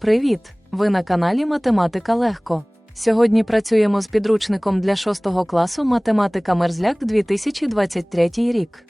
Привіт! Ви на каналі Математика Легко. Сьогодні працюємо з підручником для 6 класу Математика Мерзляк 2023 рік.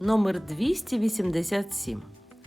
Номер 287.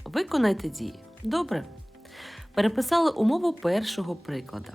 Виконайте дії. Добре. Переписали умову першого прикладу.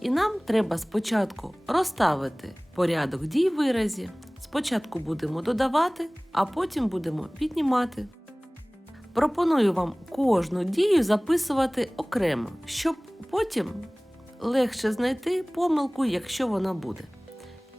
І нам треба спочатку розставити порядок дій виразі. Спочатку будемо додавати, а потім будемо віднімати. Пропоную вам кожну дію записувати окремо, щоб потім легше знайти помилку, якщо вона буде.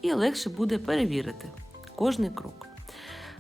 І легше буде перевірити кожний крок.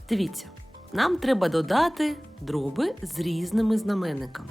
Дивіться, нам треба додати дроби з різними знаменниками.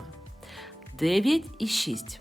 9 і 6.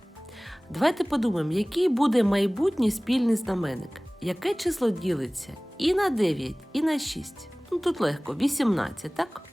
Давайте подумаємо, який буде майбутній спільний знаменник. Яке число ділиться і на 9, і на 6. Ну, тут легко, 18, так?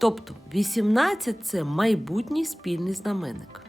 Тобто 18 це майбутній спільний знаменник.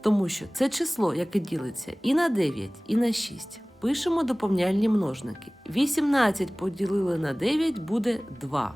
Тому що це число, яке ділиться і на 9, і на 6. Пишемо доповняльні множники. 18 поділили на 9 буде 2.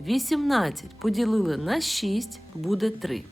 18 поділили на 6 буде 3.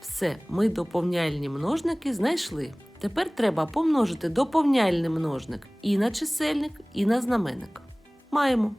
Все, ми доповняльні множники знайшли. Тепер треба помножити доповняльний множник і на чисельник, і на знаменник. Маємо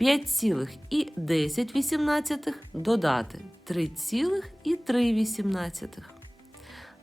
5,10 додати 3,3.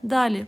Далі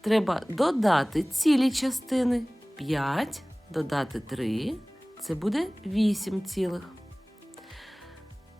треба додати цілі частини 5, додати 3, це буде 8 цілих.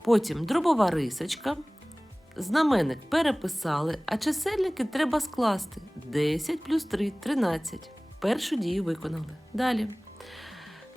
Потім дробова рисочка. Знаменник переписали, а чисельники треба скласти 10 плюс 3 13. Першу дію виконали. Далі.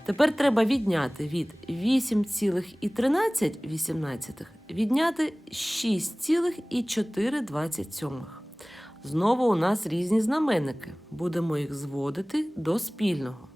Тепер треба відняти від 8,13 відняти 6,427. Знову у нас різні знаменники. Будемо їх зводити до спільного.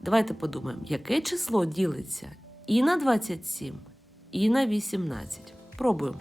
Давайте подумаємо, яке число ділиться і на 27, і на 18. Пробуємо.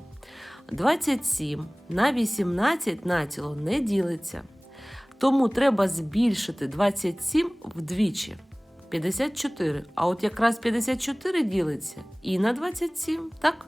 27 на 18 націло не ділиться. Тому треба збільшити 27 вдвічі. 54. А от якраз 54 ділиться і на 27, так?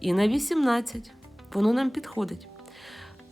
І на 18. Воно нам підходить.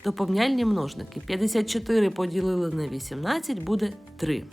Доповняльні множники. 54 поділили на 18 буде 3.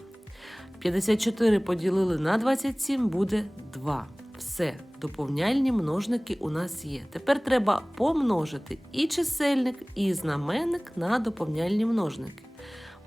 54 поділили на 27 буде 2. Все, доповняльні множники у нас є. Тепер треба помножити і чисельник, і знаменник на доповняльні множники.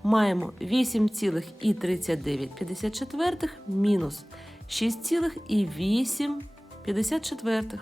Маємо 8,3954 мінус 6,854.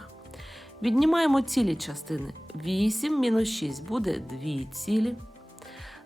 Віднімаємо цілі частини. 8 мінус 6 буде 2 цілі.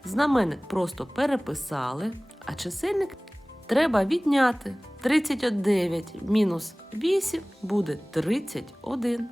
Знаменник просто переписали, а чисельник треба відняти. 39 мінус 8 буде 31.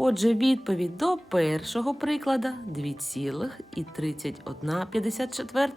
Отже, відповідь до першого прикладу 2,3154.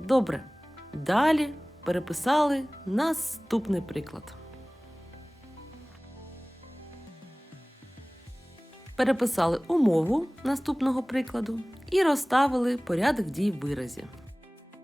Добре. Далі переписали наступний приклад. Переписали умову наступного прикладу і розставили порядок дій в виразі.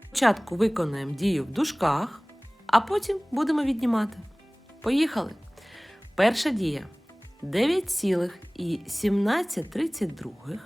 Спочатку виконаємо дію в дужках, а потім будемо віднімати. Поїхали! Перша дія 9,1732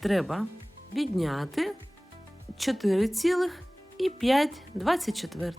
треба відняти 4,524.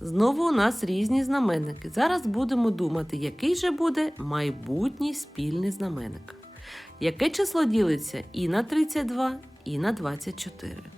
Знову у нас різні знаменники. Зараз будемо думати, який же буде майбутній спільний знаменник. Яке число ділиться і на 32, і на 24.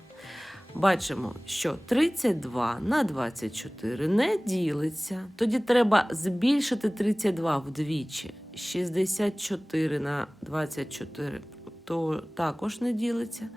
Бачимо, що 32 на 24 не ділиться. Тоді треба збільшити 32 вдвічі. 64 на 24 то також не ділиться.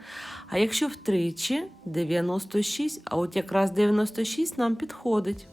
А якщо втричі 96, а от якраз 96 нам підходить.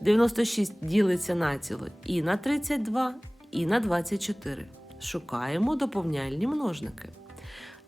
96 ділиться націло і на 32, і на 24. Шукаємо доповняльні множники.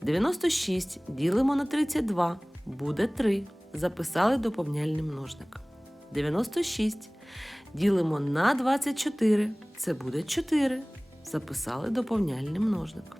96 ділимо на 32, буде 3. Записали доповняльний множник. 96. Ділимо на 24. Це буде 4. Записали доповняльний множник.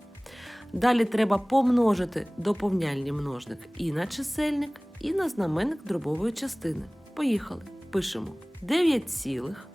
Далі треба помножити доповняльний множник і на чисельник, і на знаменник дробової частини. Поїхали. Пишемо 9, цілих.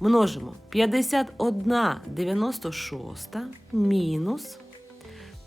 множимо 51,96 мінус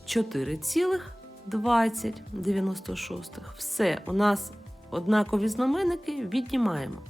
4 цілих 20 96. Все, у нас однакові знаменники віднімаємо.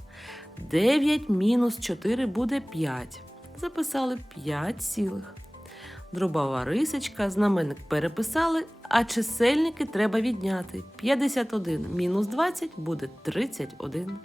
9 мінус 4 буде 5. Записали 5 цілих. Дробова рисочка, знаменник переписали, а чисельники треба відняти. 51 мінус 20 буде 31.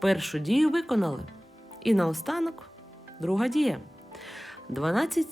Першу дію виконали. І наостанок друга дія. 12,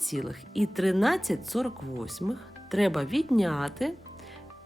12,1348 треба відняти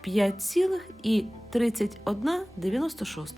5,3196.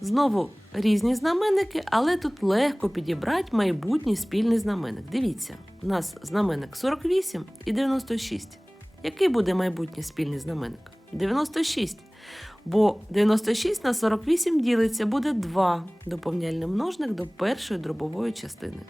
Знову різні знаменники, але тут легко підібрати майбутній спільний знаменник. Дивіться, у нас знаменник 48 і 96. Який буде майбутній спільний знаменник? 96. Бо 96 на 48 ділиться буде 2 доповняльний множник до першої дробової частини.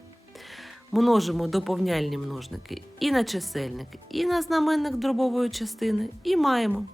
Множимо доповняльні множники і на чисельник, і на знаменник дробової частини, і маємо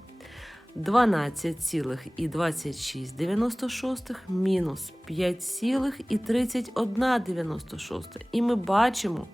12,2696 мінус 5,3196. І ми бачимо,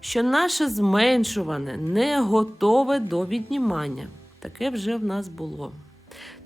що наше зменшуване не готове до віднімання. Таке вже в нас було.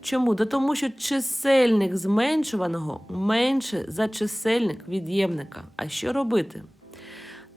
Чому? Да тому що чисельник зменшуваного менше за чисельник від'ємника. А що робити?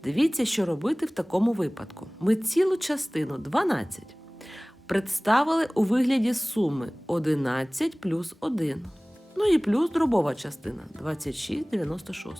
Дивіться, що робити в такому випадку. Ми цілу частину 12 представили у вигляді суми 11 плюс 1. Ну і плюс дробова частина 26,96.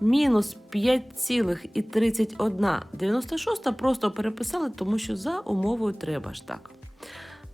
Мінус 5,3196 просто переписали, тому що за умовою треба ж так.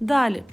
Далі.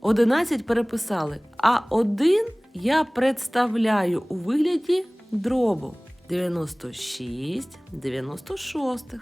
11 переписали, а 1 я представляю у вигляді дробу 96 96.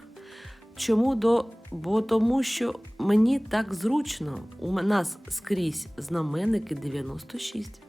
Чому до. Бо тому що мені так зручно, у нас скрізь знаменники 96.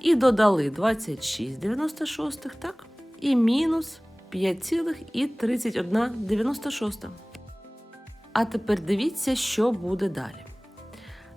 І додали 26 96, так? І мінус 5,3196. А тепер дивіться, що буде далі.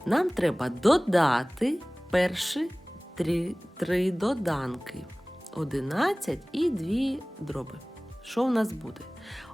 Нам треба додати перші три, три доданки. 11 і 2 дроби. Що в нас буде?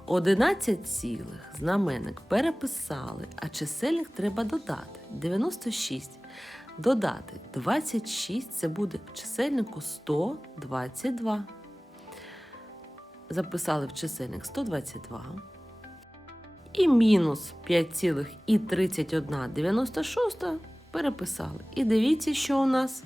11 цілих знаменник переписали, а чисельник треба додати. 96. Додати 26 це буде в чисельнику 122. Записали в чисельник 122. І мінус 5,3196 переписали. І дивіться, що у нас.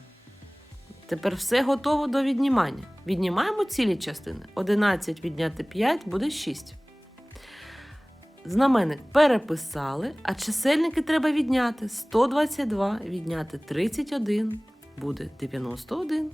Тепер все готово до віднімання. Віднімаємо цілі частини. 11 відняти 5 буде 6. Знаменник переписали, а чисельники треба відняти. 122 відняти 31 буде 91.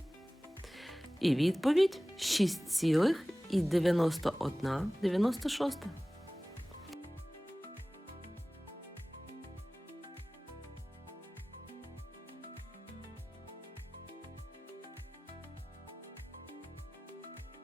І відповідь 6,9196.